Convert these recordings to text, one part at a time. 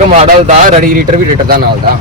ਇੱਕ ਮਾਡਲ ਦਾ ਰੜੀ ਰੀਟਰ ਵੀ ਰੀਟਰ ਦਾ ਨਾਲ ਦਾ।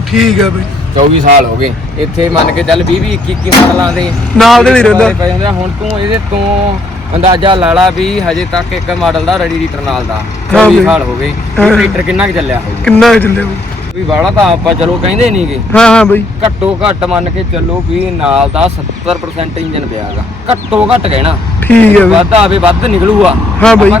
ਠੀਕ ਆ ਬਈ। 24 ਸਾਲ ਹੋ ਗਏ। ਇੱਥੇ ਮੰਨ ਕੇ ਚੱਲ 20 20 21 21 ਮਾਡਲਾਂ ਦੇ ਨਾਲ ਦੇ ਨਹੀਂ ਰਹਿੰਦਾ। ਪੈ ਜਾਂਦੇ ਆ। ਹੁਣ ਤੂੰ ਇਹਦੇ ਤੋਂ ਅੰਦਾਜ਼ਾ ਲਾ ਲਾ ਵੀ ਹਜੇ ਤੱਕ ਇੱਕ ਮਾਡਲ ਦਾ ਰੜੀ ਰੀਟਰ ਨਾਲ ਦਾ। ਹਾਂ 24 ਬਈ। ਸਾਲ ਹੋ ਗਏ। ਹਾਂ। ਕਿੰਨਾ ਕੁ ਚੱਲਿਆ ਹੋਊਗਾ? ਕਿੰਨਾ ਕੁ ਚੱਲਿਆ ਬਈ ਵੀ ਬਾੜਾ ਤਾਂ ਆਪਾਂ ਚਲੋ ਕਹਿੰਦੇ ਨਹੀਂਗੇ ਹਾਂ ਹਾਂ ਬਈ। ਘੱਟੋ ਘੱਟ ਮੰਨ ਕੇ ਚੱਲੋ ਵੀ ਨਾਲ ਦਾ 70% ਇੰਜਨ ਪਿਆਗਾ ਘੱਟੋ ਘੱਟ ਕਹਿਣਾ। ਠੀਕ ਆ ਬਈ। ਵੱਧ ਆਵੇ ਵੱਧ ਨਿਕਲੂਗਾ। ਹਾਂ ਬਈ। ਆਪਾਂ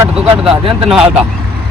ਘੱਟ ਤੋਂ ਘੱਟ ਦੱਸਦੇ ਹਾਂ ਤੇ ਨਾਲ ਦਾ।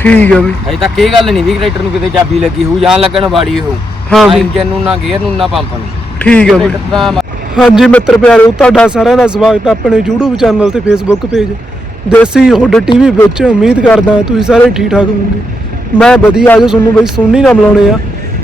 ਠੀਕ ਆ ਬਈ ਅਜੇ ਤੱਕ ਇਹ ਗੱਲ ਨਹੀਂ ਵੀ ਟਰੈਕਟਰ ਨੂੰ ਕਿਤੇ ਚਾਬੀ ਲੱਗੀ ਹੋਊ ਜਾਂ ਲੱਗਣ ਬਾੜੀ ਹੋਊ। ਹਾਂ ਨਾ ਬਈ ਇੰਜਨ ਨੂੰ ਨਾ ਗੇਅਰ ਨੂੰ ਨਾ ਪੰਪ ਨੂੰ। ਠੀਕ ਆ ਬਈ ਟਰੈਕਟਰ ਹਾਂਜੀ ਮਿੱਤਰ ਪਿਆਰਿਓ ਤੁਹਾਡਾ ਸਾਰਿਆਂ ਦਾ ਸਵਾਗਤ ਹੈ ਆਪਣੇ YouTube ਚੈਨਲ ਤੇ Facebook page Desi hood TV ਵਿੱਚ ਉਮੀਦ ਕਰਦਾ ਤੁਸੀਂ ਸਾਰੇ ਠੀਕ ਠਾਕ ਹੋਵੋਗੇ। ਮੈਂ ਵਧੀਆ ਆਜੋ ਤੁਹਾਨੂੰ ਬਈ ਸੋਨੀ ਨਾਲ ਮਿਲਾਉਣੇ ਆ।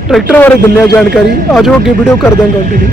ਟਰੈਕਟਰ ਬਾਰੇ ਦਿੰਨੇ ਆ ਜਾਣਕਾਰੀ। ਆਜੋ ਅੱਗੇ ਵੀਡੀਓ ਕਰਦੇ ਹਾਂ ਕੰਟੀਨਿਊ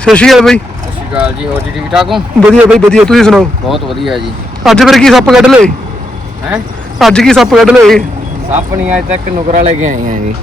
ਸਤਿ ਸ਼੍ਰੀ ਅਕਾਲ ਬਈ। ਸਤਿ ਸ਼੍ਰੀ ਅਕਾਲ ਜੀ ਹੋਰ ਜੀ ਠੀਕ ਠਾਕ ਹੋ? ਵਧੀਆ ਬਈ ਵਧੀਆ। ਤੁਸੀਂ ਸੁਣਾਓ? ਬਹੁਤ ਵਧੀਆ ਜੀ। ਅੱਜ ਫਿਰ ਕੀ ਸੱਪ ਕੱਢ ਲਏ? ਹੈ? ਅੱਜ ਕੀ ਸੱਪ ਕੱਢ ਲਏ? ਸੱਪ ਨਹੀਂ ਅਜੇ ਤੱਕ ਨੁਕਰਾ ਲੈ ਕੇ ਆਏ ਆ ਜੀ।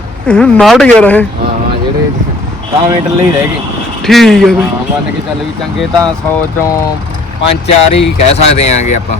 ਨਾਟ ਗਿਆ ਰਹੇ? ਹਾਂ ਹਾਂ ਜਿਹੜੇ ਤਾਂ ਮਿੰਟ ਲਈ ਰਹਿ ਗਏ। ਠੀਕ ਹੈ ਬਈ। ਹਾਂ ਮੰਨ ਕੇ ਚੱਲ ਵੀ ਚੰਗੇ ਤਾਂ 100 ਚੋਂ ਪੰਜ ਚਾਰ ਹੀ ਕਹਿ ਸਕਦੇ ਆਂਗੇ ਆਪਾਂ।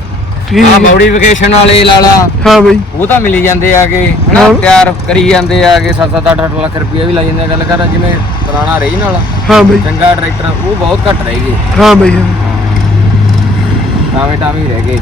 ਹੈ ਮੋਡੀਫਿਕੇਸ਼ਨ ਵਾਲੇ ਲਾਲਾ ਹਾਂ ਬਈ। ਉਹ ਤਾਂ ਮਿਲੀ ਜਾਂਦੇ ਆਗੇ ਹਨਾ। ਤਿਆਰ ਕਰੀ ਜਾਂਦੇ ਆਗੇ 7-7 8-8 ਲੱਖ ਰੁਪਏ ਵੀ ਲੱਗ ਜਾਂਦੇ ਗੱਲ ਕਰ ਜਿਵੇਂ ਪੁਰਾਣਾ ਰਹੀ ਨਾਲ। ਹਾਂ ਬਈ। ਚੰਗਾ ਟਰੈਕਟਰ ਉਹ ਬਹੁਤ ਘੱਟ ਰਹਿ ਗਏ। ਹਾਂ ਬਈ ਹਾਂ। ਟਾਵੇਂ ਟਾਵੇਂ ਰਹਿ ਗਏ।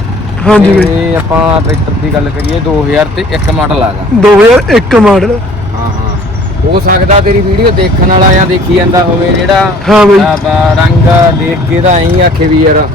ਹਾਂਜੀ ਬਈ। ਤੇ ਆਪਾਂ ਟਰੈਕਟਰ ਦੀ ਗੱਲ ਕਰੀਏ 2000 ਤੇ ਇੱਕ ਮਾਡਲ ਆਗਾ 2001 ਮਾਡਲ। ਹਾਂ ਹਾਂ। ਹੋ ਸਕਦਾ ਤੇਰੀ ਵੀਡੀਓ ਦੇਖਣ ਵਾਲਾ ਜਾਂ ਦੇਖੀ ਜਾਂਦਾ ਹੋਵੇ ਜਿਹੜਾ ਹਾਂ ਬਈ। ਆ ਬ- ਰੰਗ ਦੇਖ ਕੇ ਤਾਂ ਐਂ ਆਖੇ ਵੀ ਯਾਰ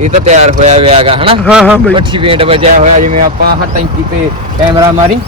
ਇਹ ਤਾਂ ਤਿਆਰ ਹੋਇਆ ਹੋਇਆਗਾ ਹਨਾ? ਹਾਂ ਹਾਂ ਬਈ। ਪੱਛੀ ਪੇਂਟ ਵੱਜਿਆ ਹੋਇਆ ਜਿਵੇਂ ਆਪਾਂ ਆਹ ਟੈਂਕੀ ਤੇ ਕੈਮਰਾ ਮਾਰੀ।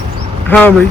ਹਾਂ ਬਈ।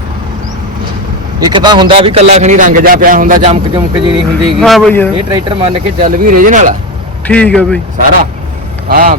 ਇੱਕ ਤਾਂ ਹੁੰਦਾ ਵੀ ਕੱਲਾ ਖਣੀ ਰੰਗ ਜਾ ਪਿਆ ਹੁੰਦਾ ਚਮਕ ਚਮਕ ਜੀ ਨਹੀਂ ਹੁੰਦੀ ਗੀ। ਹਾਂ ਬਈ ਹਾਂ। ਇਹ ਟਰੈਕਟਰ ਮੰਨ ਕੇ ਚੱਲ ਵੀ ਰੀਜਨਲ ਆ। ਠੀਕ ਹੈ ਬਈ। ਸਾਰਾ। ਹਾਂ।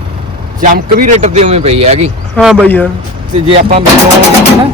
ਚਮਕ ਵੀ ਰੇਟਰ ਦੇ ਉਵੇਂ ਪਈ ਹੈਗੀ। ਹਾਂ ਬਈ ਹਾਂ। ਤੇ ਜੇ ਆਪਾਂ ਨਾ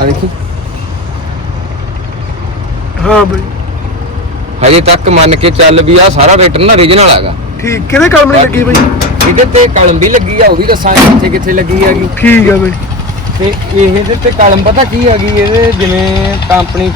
ਆ ਦੇਖੀ। ਹਾਂ ਬਈ। ਹਜੇ ਤੱਕ ਮੰਨ ਕੇ ਚੱਲ ਵੀ ਆ ਸਾਰਾ ਰੇਟਰ ਨਾ ਰੀਜਨਲ ਹੈਗਾ। ਠੀਕ ਕਿਹਦੇ ਕਲਮ ਨਹੀਂ ਲੱਗੀ ਬਈ? ਇਹਦੇ ਤੇ ਕਲਮ ਵੀ ਲੱਗੀ ਆ ਉਹ ਵੀ ਦੱਸਾਂਗੇ ਕਿੱਥੇ ਕਿੱਥੇ ਲੱਗੀ ਹੈਗੀ। ਠੀਕ ਹੈ ਬਈ। ਤੇ ਇਹਦੇ ਤੇ ਕਲਮ ਪਤਾ ਕੀ ਹੈਗੀ ਇਹਦੇ ਜਿਵੇਂ ਕੰਪਨੀ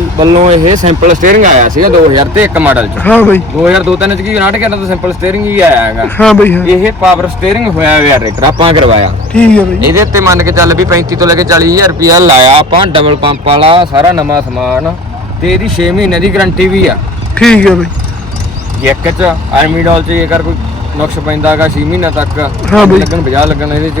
ਵੱਲੋਂ ਇਹ ਸਿੰਪਲ ਸਟੀਅਰਿੰਗ ਆਇਆ ਸੀਗਾ 2000 ਤੇ ਇੱਕ ਮਾਡਲ ਚ। ਹਾਂ ਬਈ। 2002 3 ਚ ਕੀ ਨਾਟ ਕਰਨਾ ਤਾਂ ਸਿੰਪਲ ਸਟੀਅਰਿੰਗ ਹੀ ਆਇਆ ਹੈਗਾ। ਹਾਂ ਬਈ ਹਾਂ। ਇਹ ਪਾਵਰ ਸਟੀਅਰਿੰਗ ਹੋਇਆ ਹੋਇਆ ਰੇਟਰ ਆਪਾਂ ਕਰਵਾਇਆ। ਠੀਕ ਹੈ ਬਈ। ਇਹਦੇ ਤੇ ਮੰਨ ਕੇ ਚੱਲ ਵੀ 35 ਤੋਂ ਲੈ ਕੇ 40000 ਰੁਪਿਆ ਲਾਇਆ ਆਪਾਂ ਡਬਲ ਪੰਪ ਵਾਲਾ ਸਾਰਾ ਨਵਾਂ ਸਮਾਨ। ਤੇ ਇਹਦੀ 6 ਮਹੀਨੇ ਦੀ ਗਾਰੰਟੀ ਵੀ ਆ। ਠੀਕ ਹੈ ਬਈ। ਇੱਕ ਚ ਆਰਮੀ ਡਾਲ ਚ ਜੇਕਰ ਕੋਈ ਨੁਕਸ ਪੈਂਦਾਗਾ 6 ਮਹੀਨਾ ਤੱਕ। ਹਾਂ ਬਈ। ਲੱਗਣ ਬਜਾ ਲੱਗਣ ਇਹਦੇ ਚ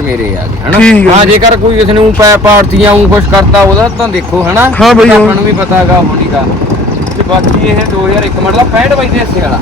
ਮੇਰੇ ਆ ਗਏ ਹਨਾ? ਠੀਕ ਹੈ। ਹਾਂ ਜੇਕਰ ਕੋਈ ਇਸ ਨੇ ਪੈ ਪਾੜਤੀਆਂ ਉਹ ਕੁਛ ਕਰਤਾ ਉਹਦਾ ਤਾਂ ਦੇਖੋ ਹਨਾ? ਹਾਂ ਬਈ, ਤਾਂ ਹਾਂ। ਆਪਾਂ ਨੂੰ ਵੀ ਪਤਾਗਾ ਹੋਣੀ ਦਾ ਤੇ ਬਾਕੀ ਇਹ 2001 ਮਾਡਲ ਆ, 65 ਬਾਈ ਦੇ ਹਿੱਸੇ ਵਾਲਾ।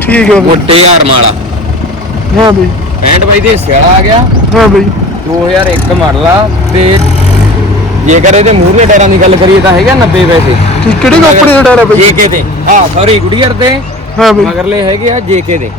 ਠੀਕ ਹੈ ਬਈ। ਮੋਟੇ ਆਰਮ ਵਾਲਾ ਹਾਂ ਬਈ। 65 ਬਾਈ ਦੇ ਹਿੱਸੇ ਵਾਲਾ ਆ ਗਿਆ। ਹਾਂ ਬਈ। 2001 ਮਾਡਲ ਆ ਤੇ ਜੇਕਰ ਇਹਦੇ ਮੂਹਰੇ ਟਾਇਰਾਂ ਦੀ ਗੱਲ ਕਰੀਏ ਤਾਂ ਹੈਗਾ 90 ਪੈਸੇ। ਠੀਕ ਕਿਹੜੀ ਕੰਪਨੀ ਦਾ ਡਾਰਾ ਬਈ? ਜੇਕੇ ਦੇ। ਹਾਂ ਸੌਰੀ ਗੁੜੀਅਰ ਦੇ। ਹਾਂ ਬਈ। ਮਗਰਲੇ ਹੈਗੇ ਆ ਜੇਕੇ ਦੇ।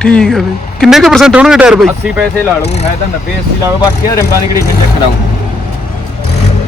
ਠੀਕ ਹੈ ਬਈ। ਕਿੰਨੇ ਕੁ ਪਰਸੈਂਟ ਹੋਣਗੇ ਟਾਇਰ ਬਈ? 80 ਪੈਸੇ ਲਾ ਲਊਂ ਹੈ ਤਾਂ 90 80 ਲਾ ਲਊਂ ਬਾਕੀ ਆ ਰਿੰਬਾਂ ਦੀ ਕੰਡੀਸ਼ਨ ਚੈੱਕ ਕਰਾਉਂ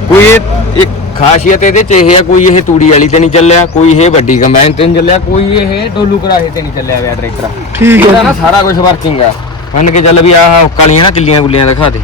ਕੋਈ ਇਹ ਇੱਕ ਖਾਸੀਅਤ ਇਹਦੇ ਚ ਇਹ ਆ ਕੋਈ ਇਹ ਤੂੜੀ ਵਾਲੀ ਤੇ ਨਹੀਂ ਚੱਲਿਆ ਕੋਈ ਇਹ ਵੱਡੀ ਕੰਬਾਈਨ ਤੇ ਨਹੀਂ ਚੱਲਿਆ ਕੋਈ ਇਹ ਡੋਲੂ ਕਰਾਹੇ ਤੇ ਨਹੀਂ ਚੱਲਿਆ ਹੋਇਆ ਟਰੈਕਟਰ। ਠੀਕ ਇਹਦਾ ਹੈ ਨਾ ਸਾਰਾ ਕੁਝ ਵਰਕਿੰਗ ਆ। ਮੰਨ ਕੇ ਚੱਲ ਵੀ ਆਹ ਕਾਲੀਆਂ ਨਾ ਕਿੱਲੀਆਂ ਗੁੱਲੀਆਂ ਦਿਖਾ ਦੇ।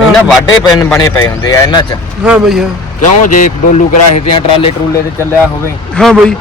ਇਹਨਾਂ ਵਾਢੇ ਪੈਨ ਬਣੇ ਪਏ ਹੁੰਦੇ ਆ ਇਹਨਾਂ ਚ। ਹਾਂ ਬਈ ਹਾਂ। ਕਿਉਂ ਜੇ ਡੋਲੂ ਕਰਾਹੇ ਤੇ ਜਾਂ ਟਰਾਲੇ ਟਰੂਲੇ ਤੇ ਚੱਲਿਆ ਹੋਵੇ? ਹਾਂ ਬਈ।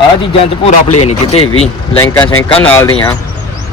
ਆਹ ਚੀਜ਼ਾਂ 'ਚ ਭੂਰਾ ਪਲੇ ਨਹੀਂ ਕਿਤੇ ਵੀ ਲੈਂਕਾਂ ਸ਼ੈਂਕਾਂ ਨਾਲ ਦੀਆਂ।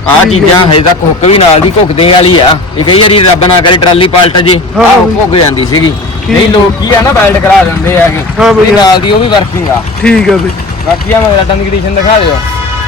ਹੈ ਚੀਜ਼ਾਂ। ਹਜੇ ਤੱਕ ਹੁੱਕ ਵੀ ਨਾਲ ਦੀ ਘੁੱਕਦੇ ਵਾਲੀ ਆ। ਇਹ ਕਈ ਵਾਰੀ ਰੱਬ ਨਾ ਕਰੇ ਟਰਾਲੀ ਪਲਟ ਜੇ ਬਈ। ਭੁੱਗ ਜਾਂਦੀ ਸੀਗੀ। ਨਹੀਂ। ਲੋਕ ਕੀ ਆ ਨਾ ਬੈਲਟ ਕਰਾ ਦਿੰਦੇ ਆਗੇ ਹਾਂ ਬਈ। ਇਹ ਨਾਲ ਦੀ ਉਹ ਵੀ ਵਰਕਿੰਗ ਆ। ਠੀਕ ਹੈ ਬਈ। ਬਾਕੀ ਆ ਮਗਰਾਟਾਂ ਦੀ ਕੰਡੀਸ਼ਨ ਦਿਖਾ ਦਿਓ।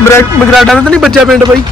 ਮਗਰਾ- ਮਗਰਾਟਾ ਦਾ ਤਾਂ ਨਹੀਂ ਬੱਚਾ ਪਿੰਡ ਬਈ।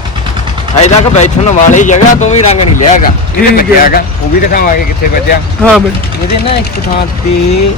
ਹਜੇ ਤੱਕ ਬੈਠਣ ਵਾਲੀ ਜਗ੍ਹਾ ਤੋਂ ਵੀ ਰੰਗ ਨਹੀਂ ਲਿਆਗਾ ਠੀਕ ਇਹ ਹੈ। ਲੱਗਿਆਗਾ ਉਹ ਵੀ ਦਿਖਾਵਾਂਗੇ ਕਿੱਥੇ ਵੱਜਿਆ। ਹਾਂ ਬਈ। ਇਹਦੇ ਨਾ ਇੱਕ ਥਾਂ ਤੇ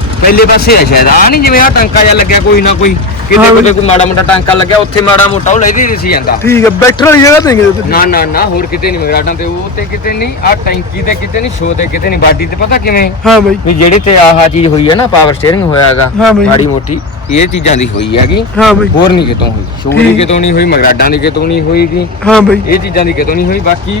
ਪਹਿਲੇ ਪਾਸੇ ਆ ਸ਼ਾਇਦ। ਆ ਨਹੀਂ ਜਿਵੇਂ ਆ ਟਾਂਕਾ ਜਿਹਾ ਲੱਗਿਆ ਕੋਈ ਨਾ ਕੋਈ। ਕਿਤੇ ਹਾਂ ਬਈ। ਕਿਤੇ ਕੋਈ ਮਾੜਾ ਮੋਟਾ ਟਾਂਕਾ ਲੱਗਿਆ ਉੱਥੇ ਮਾੜਾ ਮੋਟਾ ਉਹ ਲੈਦੀ ਨਹੀਂ ਸੀ ਜਾਂਦਾ। ਠੀਕ ਹੈ ਬੈਠਣ ਵਾਲੀ ਜਗ੍ਹਾ ਦੇਂਗੇ ਤੇ ਨਾ ਨਾ ਨਾ ਹੋਰ ਕਿਤੇ ਨਹੀਂ ਮਗਰਾਟਾਂ ਤੇ ਉਹ ਤੇ ਕਿਤੇ ਨਹੀਂ ਆ ਟੈਂਕੀ ਤੇ ਕਿਤੇ ਨਹੀਂ ਸ਼ੋ ਤੇ ਕਿਤੇ ਨਹੀਂ ਬਾਡੀ ਤੇ ਪਤਾ ਕਿਵੇਂ? ਹਾਂ ਬਈ। ਵੀ ਜਿਹੜੀ ਤੇ ਆਹ ਚੀਜ਼ ਹੋਈ ਹੈ ਨਾ ਪਾਵਰ ਸਟੀਅਰਿੰਗ ਹੋਇਆਗਾ ਹਾਂ ਬਈ। ਮਾੜੀ ਮੋਟੀ ਇਹ ਚੀਜ਼ਾਂ ਦੀ ਹੋਈ ਹੈਗੀ। ਹਾਂ ਬਈ। ਹੋਰ ਨਹੀਂ ਕਿਤੋਂ ਹੋਈ। ਸ਼ੋ ਦੀ ਠੀਕ। ਕਿਤੋਂ ਨਹੀਂ ਹੋਈ ਮਗਰਾਟਾਂ ਦੀ ਕਿਤੋਂ ਨਹੀਂ ਹੋਈਗੀ। ਹਾਂ ਬਈ। ਇਹ ਚੀਜ਼ਾਂ ਦੀ ਕਿਤੋਂ ਨਹੀਂ ਹੋਈ ਬਾਕੀ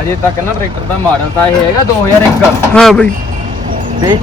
ਹਜੇ ਤੱਕ ਨਾ ਟਰੈਕਟਰ ਦਾ ਮਾਡਲ ਤਾਂ ਇਹ ਹੈਗਾ 2001 ਹਾਂ ਬਈ। ਤੇ ਇਹ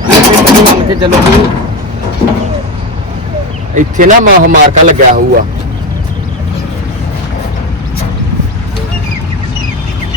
ਨੂੰ ਮੰਨ ਕੇ ਚੱਲੋ ਵੀ ਇੱਥੇ ਨਾ ਮਾਹ ਮਾਰਕਾ ਲੱਗਿਆ ਹੋਊਗਾ।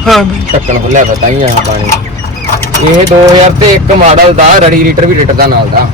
ਹਾਂ ਬਈ। ਢੱਕਣ ਖੁੱਲਿਆ ਪਤਾ ਹੀ ਆ ਪਾਣੀ ਇਹ 2000 ਤੇ ਇੱਕ ਮਾਡਲ ਦਾ ਰੜੀ ਰੀਟਰ ਵੀ ਰੀਟਰ ਦਾ ਨਾਲ ਦਾ।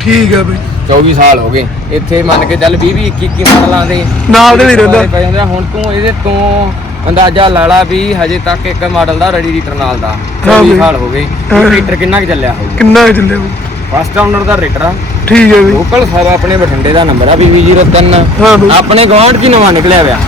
ਠੀਕ ਹੈ ਬਈ। 24 ਸਾਲ ਹੋ ਗਏ। ਇੱਥੇ ਮੰਨ ਕੇ ਚੱਲ 20 20 21 21 ਮਾਡਲਾਂ ਦੇ। ਨਾਲ ਦੇ ਨਹੀਂ ਰਹਿੰਦਾ। ਆ। ਹੁਣ ਤੂੰ ਇਹਦੇ ਤੋਂ ਅੰਦਾਜ਼ਾ ਲਾਲਾ ਵੀ ਹਜੇ ਤੱਕ ਇੱਕ ਮਾਡਲ ਦਾ ਰੈਡੀ ਰੀਟਰ ਨਾਲ ਦਾ। ਹਾਂ 20 ਬਈ। ਸਾਲ ਹੋ ਗਏ। ਰੀਟਰ ਕਿੰਨਾ ਕੁ ਚੱਲਿਆ ਹੋਊਗਾ? ਕਿੰਨਾ ਚੱਲਿਆ ਬਈ ਫਸਟ ਓਨਰ ਦਾ ਰੀਟਰ ਆ। ਠੀਕ ਹੈ ਬਈ ਲੋਕਲ ਸਾਰਾ ਆਪਣੇ ਬਠਿੰਡੇ ਦਾ ਨੰਬਰ ਆ BB03 ਹਾਂ ਬਈ ਆਪਣੇ ਗਵਾਂਢ ਹੀ ਨਵਾਂ ਨਿਕਲਿਆ ਹੋਇਆ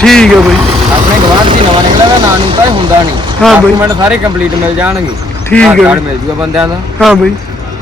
ਠੀਕ ਹੈ ਬਈ। ਆਪਣੇ ਗਵਾਂਢ ਹੀ ਨਵਾਂ ਨਿਕਲਿਆ ਹੋਇਆ ਨਾਂ ਨੂੰ ਤਾਂ ਹੁੰਦਾ ਨਹੀਂ। ਹਾਂ ਬਈ। ਡਾਕੂਮੈਂਟ ਸਾਰੇ ਕੰਪਲੀਟ ਮਿਲ ਜਾਣਗੇ। ਠੀਕ ਹੈ ਕਾਰਡ। ਮਿਲ ਜੂਗਾ ਬੰਦਿਆਂ ਦਾ। ਹਾਂ ਬਈ।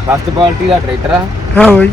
ਫਸਟ ਕੁਆਲਿਟੀ ਦਾ ਟਰੈਕਟਰ ਆ। ਹਾਂ ਬਈ।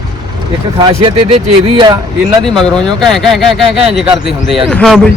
ਇੱਕ ਖਾਸੀਅਤ ਇਹਦੇ 'ਚ ਇਹ ਵੀ ਆ ਇਹਨਾਂ ਦੀ ਮਗਰੋਂ ਜੋ ਘੈਂ ਘੈਂ ਘੈਂ ਘੈਂ ਘੈਂ ਜੇ ਕਰਦੇ ਹੁੰਦੇ ਆ ਹਾਂ ਬਈ।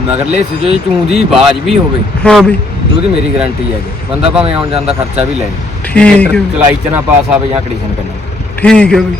ਮਗਰਲੇ ਸਿਜੇ ਚੂੰ ਦੀ ਆਵਾਜ਼ ਵੀ ਹੋਵੇ। ਹਾਂ ਬਈ। ਉਹਦੀ ਮੇਰੀ ਗਾਰੰਟੀ ਹੈ ਜੀ। ਬੰਦਾ ਭਾਵੇਂ ਆਉਣ ਜਾਣ ਦਾ ਖਰਚਾ ਵੀ ਲੈ ਲੇ। ਠੀਕ ਹੈ ਚਲਾਈ ਚ ਨਾ ਪਾਸ ਆਵੇ ਜਾਂ ਕੰਡੀਸ਼ਨ ਕਰਨਾ ਠੀਕ ਹੈ ਬਈ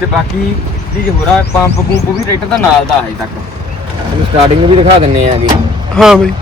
ਤੇ ਬਾਕੀ ਚੀਜ਼ ਹੋਰ ਆ ਪੰਪ ਪੰਪ ਵੀ ਰੇਟ ਦਾ ਨਾਲ ਦਾ ਹਜੇ ਤੱਕ। ਤੁਹਾਨੂੰ ਸਟਾਰਟਿੰਗ ਵੀ ਦਿਖਾ ਦਿੰਨੇ ਆਗੇ ਹਾਂ ਬਈ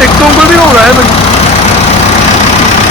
ਇੱਕ ਉਂਗਲ ਵੀ ਹੋ ਰਿਹਾ ਹੈ ਬਈ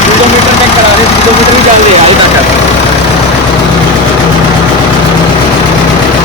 ਕਿਲੋਮੀਟਰ ਤੱਕ ਕਰਾ ਦੇ ਕਿਲੋਮੀਟਰ ਵੀ ਚੱਲਦੇ ਆ ਹਜੇ ਤੱਕ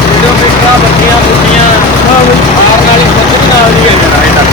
ਕਿਲੋਮੀਟਰ ਆ ਬੱਚੀਆਂ ਬੁੱਟੀਆਂ ਹਾਂ ਬਈ ਮਾਰਨ ਵਾਲੀ ਖੁਦ ਵੀ ਨਾਲ ਦੀ ਹੈ ਜਰਾ ਹਜੇ ਤੱਕ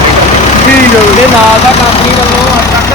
ਠੀਕ ਹੈ ਬਈ ਇਹਦੇ ਨਾਲ ਦਾ ਕੰਪਨੀ ਵੱਲੋਂ ਹਜੇ ਤੱਕ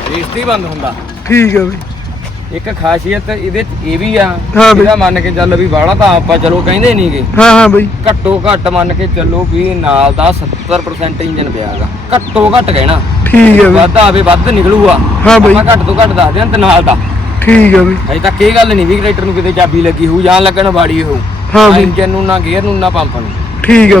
ਰਜਿਸਟਰੀ ਬੰਦ ਹੁੰਦਾ। ਠੀਕ ਹੈ ਬਈ ਇੱਕ ਖਾਸੀਅਤ ਇਹਦੇ ਚ ਇਹ ਵੀ ਆ ਹਾਂ ਬਈ। ਇਹਦਾ ਮੰਨ ਕੇ ਚੱਲ ਵੀ ਬਾਹਲਾ ਤਾਂ ਆਪਾਂ ਚਲੋ ਕਹਿੰਦੇ ਨਹੀਂਗੇ ਹਾਂ ਹਾਂ ਬਈ। ਘੱਟੋ ਘੱਟ ਮੰਨ ਕੇ ਚੱਲੋ ਵੀ ਨਾਲ ਦਾ 70% ਇੰਜਨ ਪਿਆਗਾ ਘੱਟੋ ਘੱਟ ਕਹਿਣਾ। ਠੀਕ ਹੈ ਬਈ। ਵੱਧ ਆਵੇ ਵੱਧ ਨਿਕਲੂਗਾ। ਹਾਂ ਬਈ। ਆਪਾਂ ਘੱਟ ਤੋਂ ਘੱਟ ਤੇ ਨਾਲ ਦਾ। ਠੀਕ ਹੈ ਬਈ। ਅਜੇ ਤੱਕ ਇਹ ਗੱਲ ਨਹੀਂ ਵੀ ਟਰੈਕਟਰ ਨੂੰ ਕਿਤੇ ਚਾਬੀ ਲੱਗੀ ਹੋਊ ਜਾਂ ਲੱਗਣ ਬਾੜੀ ਹੋਊ। ਹਾਂ ਨਾ ਬਈ। ਇੰਜਨ ਨੂੰ ਨਾ ਗੇਅਰ ਨੂੰ ਨਾ ਪੰਪ ਨੂੰ। ਠੀਕ ਹੈ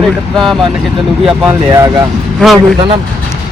ਬਈ। ਤਾਂ ਮੰਨ ਕੇ ਚੱਲੋ ਵੀ ਆਪਾਂ ਲਿਆਗਾ। ਹਾਂ ਬਈ। ਤਾਂ ਨਾ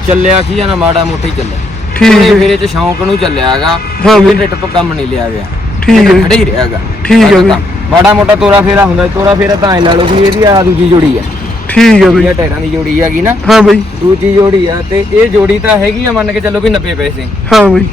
ਚੱਲਿਆ ਕੀ ਆ ਨਾ ਮਾੜਾ ਮੋਟਾ ਹੀ ਚੱਲਿਆ। ਠੀਕ ਹੈ। ਮੇਰੇ ਚ ਸ਼ੌਂਕ ਨੂੰ ਚੱਲਿਆਗਾ ਹਾਂ ਬਈ। ਟਰੈਕਟਰ ਤੋਂ ਕੰਮ ਨਹੀਂ ਲਿਆ ਗਿਆ। ਠੀਕ ਹੈ ਖੜੇ ਹੀ ਰਿਹਾਗਾ ਠੀਕ ਹੈ ਬਈ। ਮਾੜਾ ਮੋਟਾ ਤੋਰਾ ਫੇਰਾ ਹੁੰਦਾ ਤੋਰਾ ਫੇਰਾ ਤਾਂ ਐ ਲਾ ਲਓ ਵੀ ਇਹਦੀ ਆ ਦੂਜੀ ਜੋੜੀ ਆ। ਠੀਕ ਹੈ ਬਈ। ਇਹ ਟਾਇਰਾਂ ਦੀ ਜੋੜੀ ਹੈਗੀ ਨਾ। ਹਾਂ ਬਈ। ਦੂਜੀ ਜੋੜੀ ਆ ਤੇ ਇਹ ਜੋੜੀ ਤਾਂ ਹੈਗੀ ਆ ਮੰਨ ਕੇ ਚੱਲੋ ਵੀ 90 ਪੈਸੇ। ਹਾਂ ਬਈ।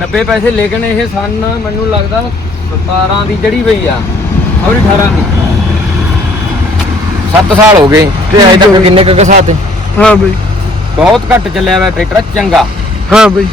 90 ਪੈਸੇ ਲੇਕਿਨ ਇਹ ਸਨ ਮੈਨੂੰ ਲੱਗਦਾ 17 ਦੀ ਜੜੀ ਪਈ ਆ ਔਰ 18 ਦੀ। 7 ਸਾਲ ਹੋ ਗਏ ਤੇ ਅਜੇ ਹੈ। ਤੱਕ। ਕਿੰਨੇ ਕੁ ਘਸਾਤੇ ਹਾਂ ਬਈ। ਬਹੁਤ ਘੱਟ ਚੱਲਿਆ ਵਾ ਟਰੈਕਟਰ ਚੰਗਾ। ਹਾਂ ਬਈ।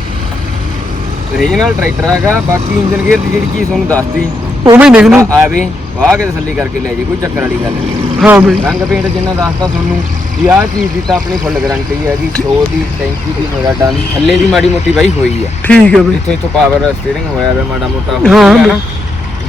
ਰੀਜਨਲ ਟਰੈਕਟਰ ਹੈਗਾ ਬਾਕੀ ਇੰਜਨ ਗੇਅਰ ਦੀ ਜਿਹੜੀ ਚੀਜ਼ ਤੁਹਾਨੂੰ ਦੱਸਦੀ ਉਵੇਂ ਹੀ ਨਿਕਲੂ। ਆ- ਆਵੇ ਵਾਹ ਕੇ ਤਸੱਲੀ ਕਰਕੇ ਲੈ ਜੇ ਕੋਈ ਚੱਕਰ ਵਾਲੀ ਗੱਲ ਨਹੀਂ। ਹਾਂ ਬਈ। ਰੰਗ ਪੇਂਟ ਜਿੰਨਾ ਦੱਸਤਾ ਤੁਹਾਨੂੰ ਵੀ ਆਹ ਚੀਜ਼ ਦੀ ਤਾਂ ਆਪਣੀ ਫੁੱਲ ਗਾਰੰਟੀ ਹੈਗੀ ਸ਼ੋ ਦੀ ਟੈਂਕੀ ਦੀ ਮੋਰਾਡਾਂ ਦੀ ਥੱਲੇ ਦੀ ਮਾੜੀ ਮੋਟੀ ਬਾਈ ਹੋਈ ਆ। ਠੀਕ ਹੈ ਬਈ। ਇੱਥੋਂ ਇੱਥੋਂ ਪਾਵਰ ਸਟੀਅਰਿੰਗ ਹੋਇਆ ਵੇ ਮਾੜਾ ਮੋਟਾ ਹੋ ਹਾਂ। ਨਾ।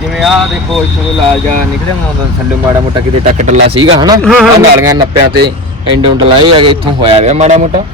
ਜਿਵੇਂ ਆਹ ਦੇਖੋ ਇੱਥੋਂ ਲਾਲ ਜਾ ਨਿਕਲਿਆ ਹੁੰਦਾ ਥੱਲੇ ਮਾੜਾ ਮੋਟਾ ਕਿਤੇ ਟੱਕ ਟੱਲਾ ਸੀਗਾ ਹਨਾ। ਆਹ ਨਾਲੀਆਂ ਨੱਪਿਆਂ ਤੇ ਐਂਡ ਉਂਡ ਲਾਏ ਹੈਗੇ ਇੱਥੋਂ ਹੋਇਆ ਵੇ ਮਾੜਾ ਮੋਟਾ।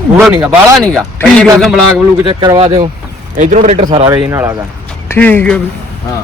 ਉਹ ਨਹੀਂਗਾ ਬਾਲਾ ਨਹੀਂਗਾ ਪਹਿਲੇ ਪਾਸੋਂ ਬਲਾਕ ਬਲੂਕ ਚੈੱਕ ਕਰਵਾ ਦਿਓ। ਇਧਰੋਂ ਟਰੈਕਟਰ ਸਾਰਾ ਰੇਜ ਨਾਲ ਆਗਾ ਠੀਕ ਹੈ ਬਈ ਹਾਂ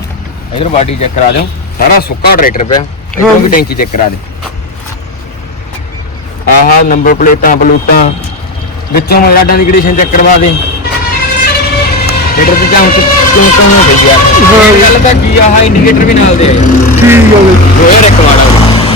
ਇਧਰ ਬਾਡੀ ਚੈੱਕ ਕਰਾ ਦਿਓ। ਸਾਰਾ ਸੁੱਕਾ ਟਰੈਕਟਰ ਪਿਆ। ਇਧਰੋਂ ਵੀ। ਟੈਂਕੀ ਚੈੱਕ ਕਰਾ ਦੇ। ਆਹ ਨੰਬਰ ਪਲੇਟਾਂ ਪਲੂਟਾਂ ਵਿੱਚੋਂ ਮੋਰਾਡਾਂ ਦੀ ਕੰਡੀਸ਼ਨ ਚੈੱਕ ਕਰਵਾ ਦੇ। ਟਰੈਕਟਰ ਤੇ ਚਾਹ ਕਿਉਂ ਕਿਉਂ ਹੋ ਗਈ ਆ? ਗੱਲ ਤਾਂ ਕੀ ਆ ਇੰਡੀਕੇਟਰ ਵੀ ਨਾਲ ਦੇ ਆ। ਠੀਕ ਹੈ ਬਈ। ਹੋਇਆ ਇੱਕ ਵਾੜਾ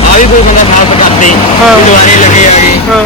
ਆ ਵੀ ਕੋਈ ਬੰਦਾ ਸਾਫ਼ ਕਰਦੇ। ਹਾਂ। ਦੁਆਰੇ ਲੱਗੇ ਆਗੇ ਹਾਂ।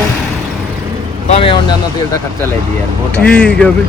ਭਾਵੇਂ ਆਉਣ ਜਾਂਦਾ ਤੇਲ ਦਾ ਖਰਚਾ ਲੈ ਜੀ ਯਾਰ ਬਹੁਤ ਆ। ਠੀਕ ਹੈ ਬਈ।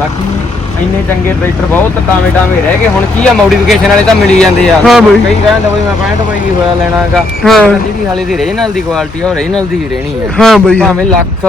ਬਾਕੀ ਇੰਨੇ ਚੰਗੇ ਟਰੈਕਟਰ ਬਹੁਤ ਟਾਵੇਂ ਟਾਵੇਂ ਰਹਿ ਗਏ। ਹੁਣ ਕੀ ਆ ਮੋਡੀਫਿਕੇਸ਼ਨ ਵਾਲੇ ਤਾਂ ਮਿਲੀ ਜਾਂਦੇ ਆ। ਹਾਂ ਬਈ। ਕਈ ਕਹਿੰਦੇ ਬਈ ਮੈਂ 65 ਬਾਈ ਦੀ ਹੋਇਆ ਲੈਣਾਗਾ। ਹਾਂ। ਜਿਹੜੀ ਹਾਲੇ ਦੀ ਰੀਜਨਲ ਦੀ ਕੁਆਲਿਟੀ ਉਹ ਰੀਜਨਲ ਦੀ ਹੀ ਰਹਿਣੀ ਹੈ ਹਾਂ ਬਈ। ਭਾਵੇਂ ਲੱਖ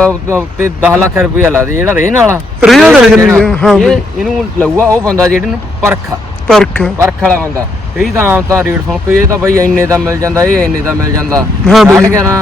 ਤੇ 10 ਲੱਖ ਰੁਪਇਆ ਲਾ ਦੇ ਜਿਹੜਾ ਰੇਨ ਵਾਲਾ ਹਾਂ ਬਈ। ਇਹ ਇਹਨੂੰ ਲਊਗਾ ਉਹ ਬੰਦਾ ਜਿਹੜੇ ਨੂੰ ਪਰਖ ਆ, ਪਰਖ ਪਰਖ ਵਾਲਾ ਬੰਦਾ। ਕਈ ਤਾਂ ਆਮ ਤਾਂ ਰੇਟ ਸੁਣ ਕੇ ਇਹ ਤਾਂ ਬਈ ਇੰਨੇ ਦਾ ਮਿਲ ਜਾਂਦਾ ਇਹ ਇੰਨੇ ਦਾ ਮਿਲ ਜਾਂਦਾ। ਹਾਂ ਬਈ। 11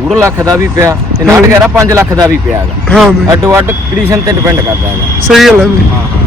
2 ਲੱਖ ਦਾ ਵੀ ਪਿਆ ਤੇ 11 5 ਲੱਖ ਦਾ ਵੀ ਪਿਆ ਹੈਗਾ। ਹਾਂ ਬਈ। ਅੱਡੋ ਅੱਡ ਕੰਡੀਸ਼ਨ ਤੇ ਡਿਪੈਂਡ ਕਰਦਾ ਹੈਗਾ। ਸਹੀ ਗੱਲ ਹੈ ਬਈ। ਹਾਂ ਹਾਂ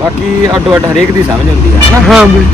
ਬਾਕੀ ਅੱਡੋ ਅੱਡ ਹਰੇਕ ਦੀ ਸਮਝ ਹੁੰਦੀ ਹੈ ਹਨਾ? ਹਾਂ ਬਈ।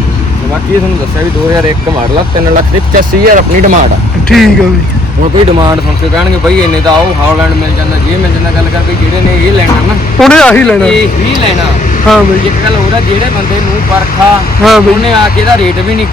ਤੇ ਬਾਕੀ ਇਹ ਤੁਹਾਨੂੰ ਦੱਸਿਆ ਵੀ 2001 ਮਾਡਲ ਆ 3 ਲੱਖ ਦੇ 85000 ਆਪਣੀ ਡਿਮਾਂਡ ਆ। ਠੀਕ ਹੈ ਬਈ। ਹੁਣ ਕੋਈ ਡਿਮਾਂਡ ਸੁਣ ਕੇ ਕਹਿਣਗੇ ਬਈ ਇੰਨੇ ਦਾ ਉਹ ਹਾਲੈਂਡ ਮਿਲ ਜਾਂਦਾ ਜੇ ਮਿਲ ਜਾਂਦਾ ਗੱਲ ਕਰ ਵੀ ਜਿਹੜੇ ਨੇ ਇਹ ਲੈਣਾ ਨਾ ਉਹਨੇ ਆਹੀ ਲੈਣਾ। ਇਹ ਹੀ ਲੈਣਾ। ਹਾਂ ਬਈ। ਇੱਕ ਗੱਲ ਹੋਰ ਆ ਜਿਹੜੇ ਬੰਦੇ ਨੂੰ ਪਰਖਾ ਹਾਂ ਬਈ। ਉਹਨੇ ਆ ਕੇ ਇਹਦਾ ਰੇਟ ਵੀ ਨਹੀਂ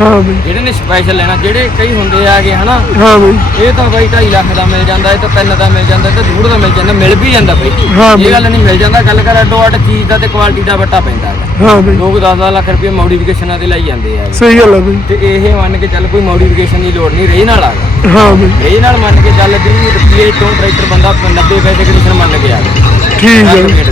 ਹਾਂ ਬਈ। ਜਿਹੜੇ ਨੇ ਸਪੈਸ਼ਲ ਲੈਣਾ ਜਿਹੜੇ ਕਈ ਹੁੰਦੇ ਆਗੇ ਹਨਾ? ਹਾਂ ਬਈ। ਇਹ ਤਾਂ ਬਈ 2.5 ਲੱਖ ਦਾ ਮਿਲ ਜਾਂਦਾ ਇਹ ਤਾਂ 3 ਦਾ ਮਿਲ ਜਾਂਦਾ ਇਹ ਤਾਂ ਦਾ ਮਿਲ ਜਾਂਦਾ ਮਿਲ ਵੀ ਜਾਂਦਾ ਬਈ। ਹਾਂ ਬਈ। ਇਹ ਗੱਲ ਨਹੀਂ ਮਿਲ ਜਾਂਦਾ ਗੱਲ ਕਰ ਅੱਡੋ ਅੱਡ ਚੀਜ਼ ਦਾ ਤੇ ਕੁਆਲਿਟੀ ਦਾ ਵੱਟਾ ਪੈਂਦਾ ਹੈਗਾ। ਹਾਂ ਬਈ। ਲੋਕ 10 ਲੱਖ ਰੁਪਏ ਮੋਡੀਫਿਕੇਸ਼ਨਾਂ ਤੇ ਲਾਈ ਜਾਂਦੇ ਆ। ਸਹੀ ਗੱਲ ਹੈ ਬਈ। ਤੇ ਇਹ ਮੰਨ ਕੇ ਚੱਲ ਕੋਈ ਮੋਡੀਫਿਕੇਸ਼ਨ ਦੀ ਲੋੜ ਨਹੀਂ ਰਹੀ ਨਾਲ ਆ ਹਾਂ ਬਈ। ਰਹੀ ਨਾਲ ਮੰਨ ਕੇ ਚੱਲ ਵੀ ਰੁਪਏ ਤੋਂ ਟਰੈਕਟਰ ਬੰਦਾ 90 ਪੈਸੇ ਕੰਡੀਸ਼ਨ ਮੰਨ ਕੇ ਆ ਗਿਆ। ਠੀਕ ਹੈ ਬਈ।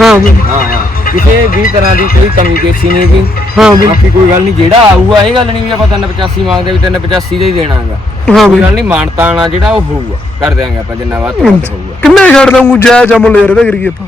ਹਾਂ ਬਈ। ਹਾਂ ਹਾਂ। ਕਿਸੇ ਵੀ ਤਰ੍ਹਾਂ ਦੀ ਕੋਈ ਕਮੀ ਪੇਸ਼ੀ ਨਹੀਂ ਗਈ ਹਾਂ ਬਈ। ਬਾਕੀ ਕੋਈ ਗੱਲ ਨਹੀਂ ਜਿਹੜਾ ਆਊਗਾ ਇਹ ਗੱਲ ਨਹੀਂ ਵੀ ਆਪਾਂ 385 ਮੰਗਦੇ ਵੀ 385 ਦਾ ਹੀ ਦੇਣਾਗਾ ਹਾਂ ਕੋਈ ਬਈ। ਗੱਲ ਨਹੀਂ ਮਾਨਤਾਣਾ ਜਿਹੜਾ ਉਹ ਹੋਊਗਾ। ਕਰ ਦਿਆਂਗੇ ਆਪਾਂ ਜਿੰਨਾ ਵੱਧ ਤੋਂ ਵੱਧ ਹੋਊਗਾ। ਕਿੰਨੇ ਛੱਡ ਦਊਂਗਾ ਜੈ ਜਮਲ ਯਾਰ ਇਹਦਾ ਕਰੀਏ ਆਪਾਂ।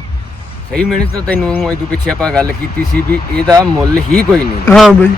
ਸਹੀ ਮਿਹਨਤ ਤਾਂ ਤੈਨੂੰ ਇਦੋਂ ਪਿੱਛੇ ਆਪਾਂ ਗੱਲ ਕੀਤੀ ਸੀ ਵੀ ਇਹਦਾ ਮੁੱਲ ਹੀ ਕੋਈ ਨਹੀਂ। ਹਾਂ ਬਈ।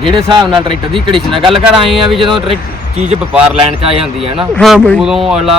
ਜਿਹੜੇ ਹਿਸਾਬ ਨਾਲ ਟਰੈਕਟਰ ਦੀ ਕੰਡੀਸ਼ਨ ਨਾਲ ਗੱਲ ਕਰ ਆਏ ਆ ਵੀ ਜਦੋਂ ਟਰੈਕ- ਚੀਜ਼ ਵਪਾਰ ਲੈਣ ਚ ਆ ਜਾਂਦੀ ਹੈ ਨਾ ਉਦੋਂ ਅਗਲਾ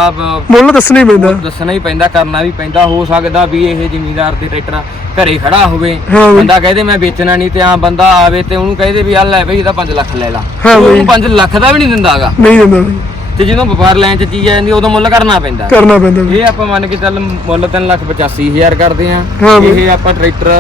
ਮੁੱਲ ਦੱਸਣਾ ਹੀ ਪੈਂਦਾ। ਦੱਸਣਾ ਹੀ ਪੈਂਦਾ ਕਰਨਾ ਵੀ ਪੈਂਦਾ ਹੋ ਸਕਦਾ ਵੀ ਇਹ ਜ਼ਿਮੀਂਦਾਰ ਦੇ ਟਰੈਕਟਰ ਘਰੇ ਖੜਾ ਹੋਵੇ। ਬੰਦਾ ਕਹਦੇ ਮੈਂ ਵੇਚਣਾ ਨਹੀਂ ਤੇ ਆ ਬੰਦਾ ਆਵੇ ਤੇ ਉਹਨੂੰ ਕਹਦੇ ਵੀ ਆ ਲੈ ਬਈ ਇਹਦਾ 5 ਲੱਖ ਲੈ ਲਾ। ਹਾਂ ਬਈ। ਉਹਨੂੰ 5 ਲੱਖ ਦਾ ਵੀ ਨਹੀਂ ਦਿੰਦਾਗਾ। ਨਹੀਂ ਦਿੰਦਾ ਬਈ। ਤੇ ਜਦੋਂ ਵਪਾਰ ਲੈਣ ਚ ਚੀਜ਼ ਆ ਜਾਂਦੀ ਉਦੋਂ ਮੁੱਲ ਕਰਨਾ ਪੈਂਦਾ। ਕਰਨਾ ਪੈਂਦਾ ਇਹ ਆਪਾਂ ਮੰਨ ਕੇ ਚੱਲ ਮੁੱਲ 3 ਲੱਖ 85000 ਕਰਦੇ ਆ ਹਾਂ ਬਈ। ਇਹ ਆਪਾਂ ਟਰੈਕਟਰ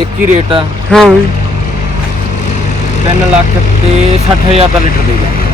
ਇੱਕ ਹੀ ਰੇਟ ਹਾਂ ਬਈ। 3 ਲੱਖ ਤੇ 60000 ਦਾ ਲੀਟਰ ਦੇ ਦਿਆਂਗੇ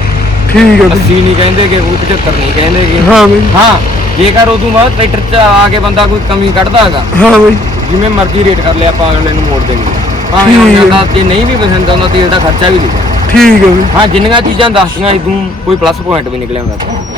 ਠੀਕ ਹੈ ਬਈ। 80 ਨਹੀਂ ਕਹਿੰਦੇ ਕਿ ਉਹ 75 ਨਹੀਂ ਕਹਿੰਦੇ ਕਿ। ਹਾਂ ਬਈ। ਹਾਂ ਜੇਕਰ ਉਦੋਂ ਬਾਅਦ ਟਰੈਕਟਰ 'ਚ ਆ ਕੇ ਬੰਦਾ ਕੋਈ ਕਮੀ ਕੱਢਦਾ ਹੈਗਾ ਹਾਂ ਬਈ। ਜਿਵੇਂ ਮਰਜ਼ੀ ਰੇਟ ਕਰ ਲਿਆ ਆਪਾਂ ਅਗਲੇ ਨੂੰ ਮੋੜ ਦੇਂਗੇ। ਭਾਵੇਂ ਠੀਕ ਹੈ। ਜਾਂਦਾ ਜੇ ਨਹੀਂ ਵੀ ਪਸੰਦ ਆਉਂਦਾ ਤੇਲ ਦਾ ਖਰਚਾ ਵੀ ਦੇ ਦਿਆਂਗੇ। ਠੀਕ ਹੈ ਬਈ ਹਾਂ ਜਿੰਨੀਆਂ ਚੀਜ਼ਾਂ ਦੱਸਦੀਆਂ ਇਦੋਂ ਕੋਈ ਪਲੱਸ ਪੁਆਇੰਟ ਵੀ ਨਿਕਲਿਆ ਹੁੰਦਾ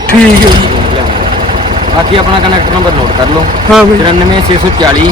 ਠੀਕ ਹੈ। ਬਈ ਨਿਕਲਿਆ ਹੁੰਦਾ। ਬਾਕੀ ਆਪਣਾ ਕਨੈਕਟ ਨੰਬਰ ਨੋਟ ਕਰ ਲਓ। ਹਾਂ ਬਈ। 94640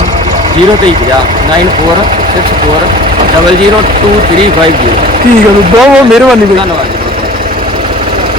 0350 9464 002350 ਠੀਕ ਹੈ ਬਈ ਬਹੁਤ ਬਹੁਤ ਮਿਹਰਬਾਨੀ ਬਈ। ਧੰਨਵਾਦ ਜੀ।